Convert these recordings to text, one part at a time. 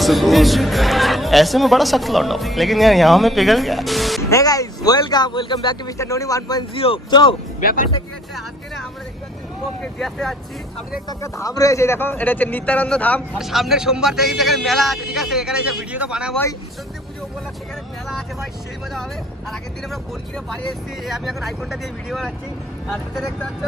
सुकून ऐसे में बड़ा सख्त लौटा हूं, लेकिन यार यहाँ में पिघल गया hey guys welcome welcome back to mister Noni 1.0 so ব্যাপারটা কি হচ্ছে আজকে না আমরা দেখতে পাচ্ছি রূপমকে জিয়াতে যাচ্ছি সামনে একটা একটা ধাম রয়েছে দেখো এটা হচ্ছে নিত্যানন্দ ধাম আর সামনের সোমবার থেকে কিন্তু এখানে মেলা আছে ঠিক আছে এখানে যে ভিডিও তো বানাবোই সত্যি পুজো উপলক্ষে এখানে মেলা আছে ভাই সেই মজা হবে আর আগের দিন আমরা ফোন কিনে বাড়ি এসেছি এই আমি এখন আইফোনটা দিয়ে ভিডিও বানাচ্ছি আর সাথে দেখতে পাচ্ছ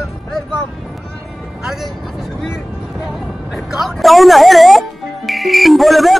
এরকম আর যে আছে সুবীর কৌন है रे বলবে?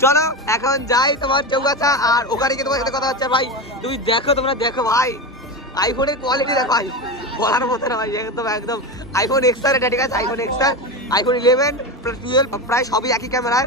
চলো এখন যাই তোমার চৌকাছা আর ওখানে গিয়ে তোমার সাথে কথা হচ্ছে ভাই। তুমি দেখো তোমরা দেখো ভাই। আইফোনের কোয়ালিটি দেখো ভাই। বলার মতো না ভাই একদম আইফোন এক্সটার এটা ঠিক আছে? IPhone XR iPhone eleven twelve প্রায় সবই একই ক্যামেরার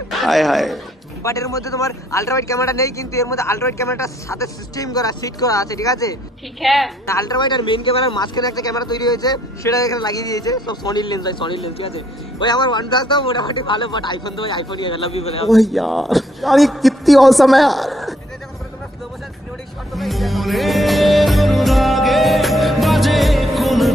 বাট এর মধ্যে তোমার আল্ট্রাওয়াইড ক্যামেরা নেই কিন্তু এর মধ্যে আল্ট্রাওয়াইড ক্যামেরাটার সাথে সিস্টেম করা সিট করা আছে ঠিক আছে ठीक है আল্ট্রাওয়াইড আর মেইন ক্যামেরার মাঝখানে একটা ক্যামেরা তৈরি হয়েছে সেটা এখানে লাগিয়ে দিয়েছে সব সনির লেন্স ভাই সনির লেন্স ঠিক আছে ওই আমার ওয়ান প্লাস তো মোটামুটি ভালো বাট আইফোন তো ওই আইফোন ইয়ে লাভ ইউ বলে ओह यार यार ये कितनी औसम है यार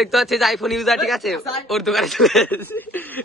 দেখতে পাচ্ছি যে আইফোন ইউজার ঠিক আছে? ওর দোকানে চলে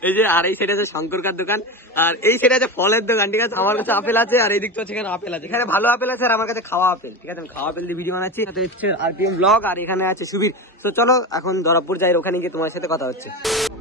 এই যে, আর এই সাইড আছে শঙ্করকার দোকান। আর এই সাইড আছে ফলের দোকান, ঠিক আছে? আমার কাছে আপেল আছে, আর এই দিকটা হচ্ছে এখানে আপেল আছে। এখানে ভালো আপেল আছে, আর আমার কাছে খাওয়া আপেল, ঠিক আছে? আমি খাওয়া আপেল দিয়ে ভিডিও বানাচ্ছি। হচ্ছে আরপিএম ব্লগ আর এখানে আছে সুবীর। তো চলো, এখন ধরাপুর যাই ওখানে গিয়ে তোমার সাথে কথা হচ্ছে।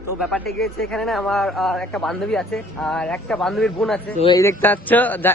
তো ব্যাপারটা গিয়েছে এখানে না আমার একটা বান্ধবী আছে, আর একটা বান্ধবীর বোন আছে। তো এই দেখতে পাচ্ছ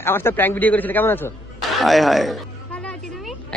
আমার তো প্র্যাঙ্ক ভিডিও করেছিল, কেমন আছো? হাই হাই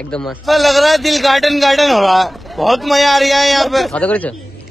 একদম মস্ত। লাগ রা দিল গার্ডেন গার্ডেন হো রা বহুত মজা আ রিয়া ইয়াহ পে খাতা করেছ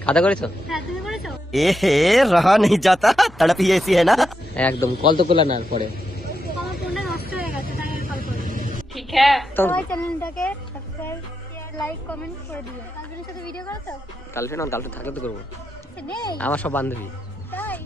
খাদা করেছ এ হে রহা নেই যাতা তড়পি এসি হ্যায় না একদম কল তো কোলা না পড়ে আমার ফোনটা নষ্ট হয়ে গেছে তাই কল ঠিক তো চ্যানেলটাকে সাবস্ক্রাইব লাইক কমেন্ট করে দিও। সাথে ভিডিও তো কালকে না কালকে করব। আমার সব বান্ধবী। তাই?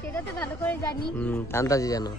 সেটা তো ভালো করে জানি। হুম আন্দাজে জানো।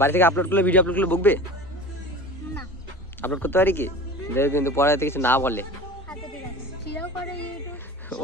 বাড়ি থেকে আপলোড করলে ভিডিও আপলোড করলে বকবে? আপলোড করতে পারি কি? দেখবে কিন্তু পরে কিছু না বলে আচ্ছা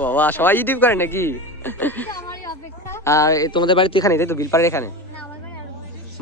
বাবা সবাই ইউটিউব করে নাকি? আর তোমাদের বাড়িতে এখানে তাই তো? বিলপাড়ের এখানে।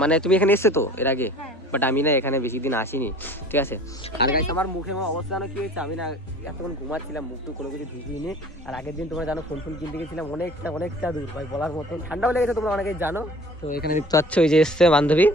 মানে তুমি এখানে এসছো তো এর আগে? হ্যাঁ। বাট আমি না এখানে বেশি দিন আসিনি ঠিক আছে? আর গাইস আমার মুখে অবস্থা জানো কি হয়েছে আমি না এতক্ষণ ঘুমাচ্ছিলাম মুখ তো কোনো কিছু ধুইনি আর আগের দিন তোমরা জানো ফোন ফোন কিনতে গেছিলাম অনেকটা অনেকটা দূর ভাই বলার মতন। ঠান্ডাও লেগেছে তোমরা অনেকেই জানো। তো এখানে দেখতে পাচ্ছ ওই যে এসছে বান্ধবী।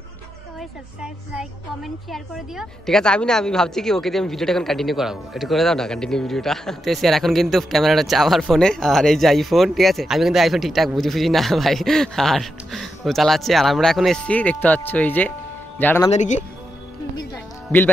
সাবস্ক্রাইব লাইক কমেন্ট শেয়ার করে দিও। ঠিক আছে আমি না আমি ভাবছি কি ওকে দিয়ে আমি ভিডিওটা এখন কন্টিনিউ করাবো। করে দাও না কন্টিনিউ ভিডিওটা। তো স্যার এখন কিন্তু ক্যামেরাটা ফোনে আর এই যে আইফোন ঠিক আছে? আমি কিন্তু আইফোন ঠিকঠাক বুঝি ফুঝি না ভাই। আর ও চালাচ্ছে আর আমরা এখন এসেছি দেখতে পাচ্ছ এই যে নাম জানি কি?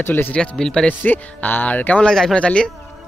চলে এসেছি ঠিক আছে? বিলপার এসেছি। আর কেমন লাগছে আইফোনে চালিয়ে?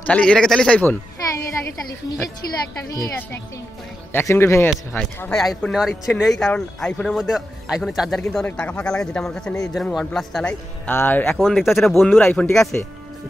চালিয়ে আগে চালিয়েছি আইফোন আমি এর আগে চালিয়েছি। নিজের ছিল একটা ভেঙে গেছে অ্যাক্সিডেন্ট করে। অ্যাক্সিডেন্ট ভেঙে গেছে ভাই। আমার ভাই আইফোন নেওয়ার ইচ্ছে নেই কারণ আইফোনের মধ্যে আইফোনের চার্জার কিন্তু অনেক টাকা ফাঁকা লাগে যেটা আমার কাছে নেই এর জন্য আমি ওয়ান প্লাস চালাই। আর এখন দেখতে পাচ্ছি এটা বন্ধুর আইফোন ঠিক আছে?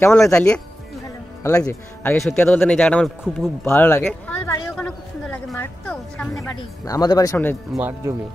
কেমন লাগে চালিয়ে? ভালো। ভালো লাগছে? আর কি সত্যি কথা বলতে এই জায়গাটা আমার খুব খুব ভালো লাগে। আমাদের বাড়ি ওখানে খুব সুন্দর লাগে মার্ক তো সামনে বাড়ি। আমাদের বাড়ির সামনে মাঠ জমি।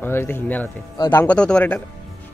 আমার বাড়িতে হিংনারাতে ও, দাম কত হতে পারে এটার?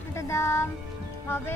ওটার দাম হবে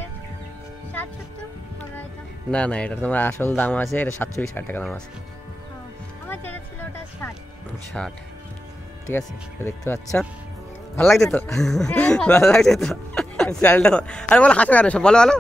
না না এটা তোমার আসল দাম আছে এটা সাতশো ষাট টাকা দাম আছে। ষাট। ঠিক আছে দেখতে পাচ্ছ? ভালো লাগছে তো? হ্যাঁ, ভালো। লাগছে তো? চ্যানেলটা আরে বলো হাসো কেন সব? বলো বলো।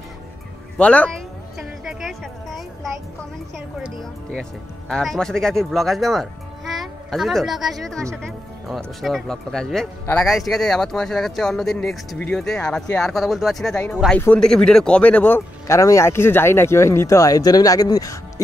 বলো। চ্যানেলটাকে সাবস্ক্রাইব লাইক কমেন্ট শেয়ার করে দিও। ঠিক আছে। আর তোমার সাথে কি আর কি ব্লগ আসবে আমার? আসবি আমার তো? ব্লগ আসবে তোমার সাথে। আমার ব্লগ আসবে। টাটা গাইস ঠিক আছে আবার তোমার সাথে দেখা হচ্ছে অন্যদিন নেক্সট ভিডিওতে আর আজকে আর কথা বলতে পারছি না জানি না। ওর আইফোন থেকে ভিডিওটা কবে নেব? কারণ আমি আর কিছু জানি না কীভাবে নিতে হয়। এর জন্য আমি আগে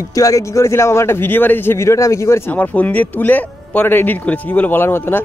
একটু আগে কি করেছিলাম আমার একটা ভিডিও বানিয়েছি সেই ভিডিওটা আমি কি করেছি? আমার ফোন দিয়ে তুলে পরে এডিট করেছি কি বলে বলার মতো না।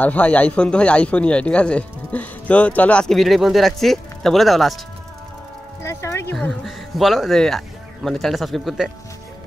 আর ভাই আইফোন তো ভাই আইফোনই হয় ঠিক আছে? তো চলো আজকে ভিডিওটা পর্যন্ত রাখছি। তা বলে দাও লাস্ট বলো যে মানে চ্যানেলটা সাবস্ক্রাইব করতে।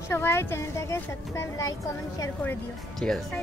সবাই চ্যানেলটাকে সাবস্ক্রাইব লাইক কমেন্ট শেয়ার করে দিও। ঠিক আছে।